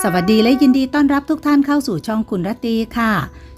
สวัสดีและยินดีต้อนรับทุกท่านเข้าสู่ช่องคุณรตตีค่ะ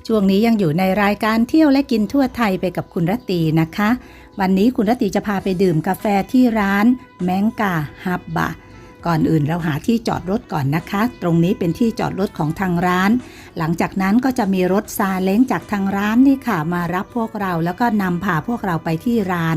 ช่วงนี้ยังอยู่ในรายการเที่ยวและกินทั่วไทยไปกับคุณรตตีนะคะ วันนี้คุณรตตีจะพาไปดื่มกาแฟที่ร้านแมงกาฮับบะก่อนอื่นเราหาที่จอดรถก่อนนะคะ ตรงนี้เป็นที่จอดรถของทางร้าน หลังจากนั้นก็จะมีรถซาเล้งจากทางร้านนี่ค่ะ มารับพวกเราแล้วก็นำพาพวกเราไปที่ร้าน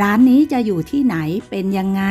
ร้านนี้จะอยู่ที่ไหนเป็นยังไง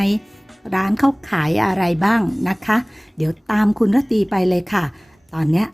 ร้านเขาขายอะไรบ้างนะคะ เดี๋ยวตามคุณรตีไปเลยค่ะ ตอนนี้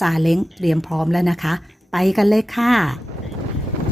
ซาเล้งเตรียมพร้อมแล้วนะคะ ไปกันเลยค่ะ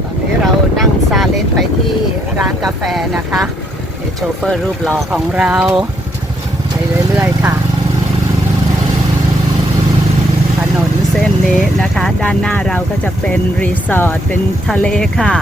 ตอนนี้เรานั่งซาเล้งไปที่ร้านกาแฟนะคะเดี๋ยวโชเฟอร์รูปหล่อของเรา ไปเรื่อยๆค่ะถนนเส้นนี้นะคะ ด้านหน้าเราก็จะเป็นรีสอร์ทเป็นทะเลค่ะ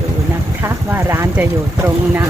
ดู นะคะ ว่าร้านจะอยู่ตรงไหน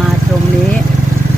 มาตรงนี้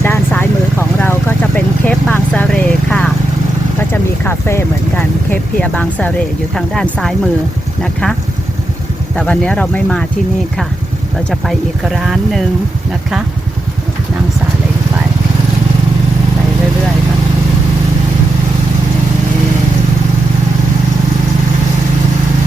ด้านซ้ายมือของเราก็จะเป็นเคปบางสะเรค่ะ ก็จะมีคาเฟ่เหมือนกันเคปเพียบางสะเรอยู่ทางด้านซ้ายมือนะคะ แต่วันนี้เราไม่มาที่นี่ค่ะ เราจะไปอีกร้านหนึ่งนะคะ นั่งซาเล้งไป ไปเรื่อยๆค่ะ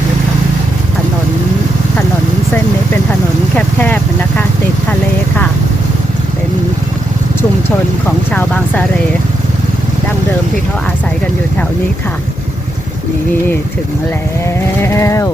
นี่ค่ะถนนถนนเส้นนี้เป็นถนนแคบๆนะคะ ติดทะเลค่ะ เป็นชุมชนของชาวบางสะเรดั้งเดิมที่เขาอาศัยกันอยู่แถวนี้ค่ะ นี่ถึงแล้ว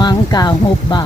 มังกาฮุบบา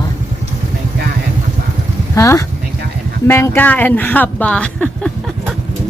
แมงก้าแอนฮับบาร์ฮะแมงก้าแอนฮับแมงกาแอนฮับบา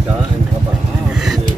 Đó anh có bảo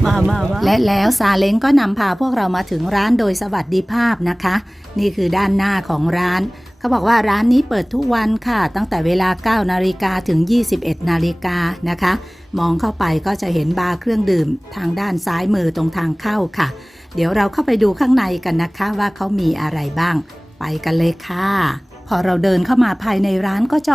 มามาและแล้วซาเล้งก็นำพาพวกเรามาถึงร้านโดยสวัสดิภาพนะคะ นี่คือด้านหน้าของร้าน เขาบอกว่าร้านนี้เปิดทุกวันค่ะ ตั้งแต่เวลา 9 นาฬิกาถึง 21 นาฬิกานะคะ มองเข้าไปก็จะเห็นบาร์เครื่องดื่มทางด้านซ้ายมือตรงทางเข้าค่ะ เดี๋ยวเราเข้าไปดูข้างในกันนะคะว่าเขามีอะไรบ้าง ไปกันเลยค่ะ อเราเดินเข้ามาภายในร้านก็จะ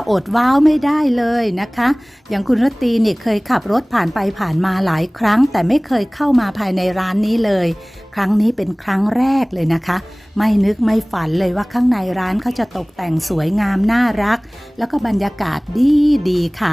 อดว้าวไม่ได้เลยนะคะ อย่างคุณรตีเนี่ยเคยขับรถผ่านไปผ่านมาหลายครั้ง แต่ไม่เคยเข้ามาภายในร้านนี้เลย ครั้งนี้เป็นครั้งแรกเลยนะคะ ไม่นึกไม่ฝันเลยว่าข้างในร้านเขาจะตกแต่งสวยงามน่ารัก แล้วก็บรรยากาศดีดีๆค่ะ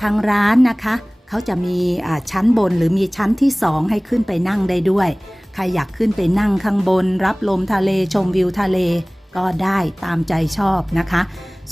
ทางร้านนะคะเขาจะมีชั้นบนหรือมีชั้นที่2ให้ขึ้นไปนั่งได้ด้วย ใครอยากขึ้นไปนั่งข้างบน รับลมทะเลชมวิวทะเล ก็ได้ตามใจชอบนะคะ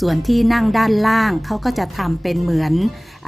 ส่วนที่นั่งด้านล่างเขาก็จะทำเป็นเหมือน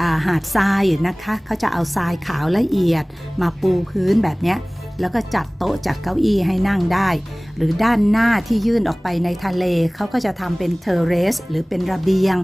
อาหาดทรายนะคะเขาจะเอาทรายขาวละเอียด มาปูพื้นแบบนี้แล้วก็จัดโต๊ะจัดเก้าอี้ให้นั่งได้ หรือด้านหน้าที่ยื่นออกไปในทะเล เขาก็จะทำเป็นเทอร์เรส หรือเป็นระเบียง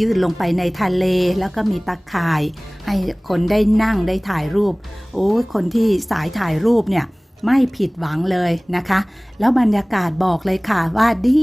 ยื่นลงไปในทะเล แล้วก็มีตะข่าย ให้คนได้นั่งได้ถ่ายรูป โอ้คนที่สายถ่ายรูปเนี่ย ไม่ผิดหวังเลยนะคะ แล้วบรรยากาศบอกเลยค่ะว่าดี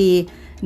ดี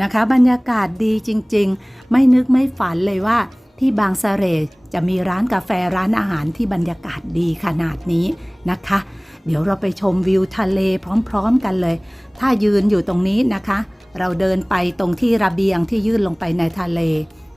นะคะ บรรยากาศดีจริง ๆ ไม่นึกไม่ฝันเลยว่าที่บางสะเรจะมีร้านกาแฟร้านอาหารที่บรรยากาศดีขนาดนี้นะคะ เดี๋ยวเราไปชมวิวทะเลพร้อมๆกันเลย ถ้ายืนอยู่ตรงนี้นะคะ เราเดินไปตรงที่ระเบียงที่ยื่นลงไปในทะเล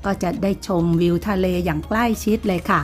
ก็จะได้ชมวิวทะเลอย่างใกล้ชิดเลยค่ะ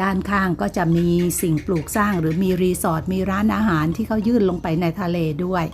ด้านข้างก็จะมีสิ่งปลูกสร้างหรือมีรีสอร์ทมีร้านอาหารที่เขายื่นลงไปในทะเลด้วย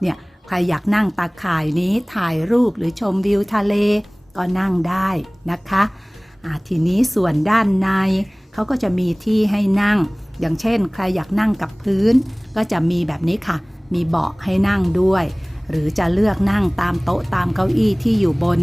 เนี่ยใครอยากนั่งตาข่ายนี้ถ่ายรูปหรือชมวิวทะเลก็นั่งได้นะคะทีนี้ส่วนด้านในเขาก็จะมีที่ให้นั่ง อย่างเช่น ใครอยากนั่งกับพื้น ก็จะมีแบบนี้ค่ะ มีเบาะให้นั่งด้วย หรือจะเลือกนั่งตามโต๊ะตามเก้าอี้ที่อยู่บน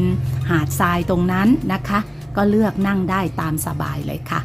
หาดทรายตรงนั้นนะคะ ก็เลือกนั่งได้ตามสบายเลยค่ะ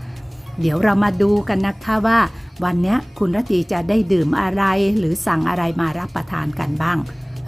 เดี๋ยวเรามาดูกันนะคะว่า วันนี้คุณรตีจะได้ดื่มอะไรหรือสั่งอะไรมารับประทานกันบ้าง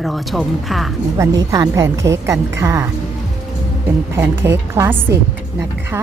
รอชมค่ะ วันนี้ทานแพนเค้กกันค่ะ เป็นแพนเค้กคลาสสิกนะคะ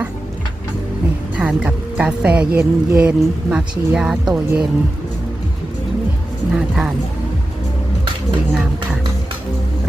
นี่ทานกับกาแฟเย็นเย็นมาชิยาโตเย็น น่าทานสวยงามค่ะ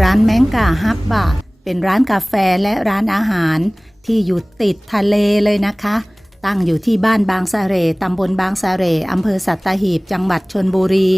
ร้านแมงกาฮับบะเป็นร้านกาแฟและร้านอาหารที่อยู่ติดทะเลเลยนะคะ ตั้งอยู่ที่บ้านบางสะเรตำบลบางสะเรอำเภอสัตหีบ จังหวัดชนบุรี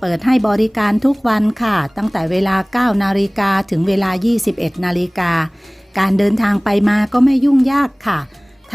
เปิดให้บริการทุกวันค่ะ ตั้งแต่เวลา 9 นาฬิกาถึงเวลา 21 นาฬิกา การเดินทางไปมาก็ไม่ยุ่งยากค่ะ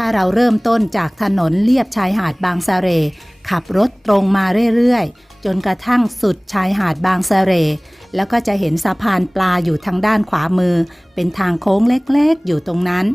ถ้าเราเริ่มต้นจากถนนเลียบชายหาดบางสะเร ขับรถตรงมาเรื่อยๆ จนกระทั่งสุดชายหาดบางสะเร แล้วก็จะเห็นสะพานปลาอยู่ทางด้านขวามือ เป็นทางโค้งเล็กๆ อยู่ตรงนั้น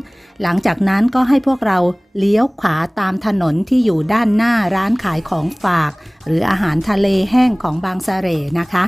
หลังจากนั้นก็ให้พวกเราเลี้ยวขวาตามถนนที่อยู่ด้านหน้าร้านขายของฝาก หรืออาหารทะเลแห้งของบางสะเรนะคะ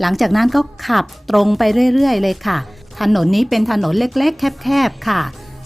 หลังจากนั้นก็ขับตรงไปเรื่อยๆ เลยค่ะ ถนนนี้เป็นถนนเล็กๆ แคบๆค่ะ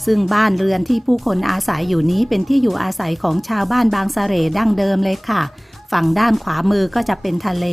ซึ่งบ้านเรือนที่ผู้คนอาศัยอยู่นี้เป็นที่อยู่อาศัยของชาวบ้านบางสะเรดั้งเดิมเลยค่ะ ฝั่งด้านขวามือก็จะเป็นทะเล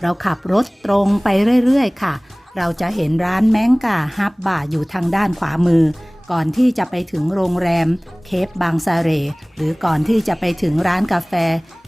เราขับรถตรงไปเรื่อยๆ ค่ะ เราจะเห็นร้านแมงกาฮับบ่าอยู่ทางด้านขวามือ ก่อนที่จะไปถึงโรงแรม เคปบางสะเร หรือก่อนที่จะไปถึงร้านกาแฟ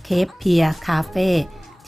เคปเพียคาเฟ่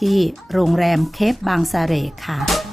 ที่โรงแรมเคปบางสะเรค่ะ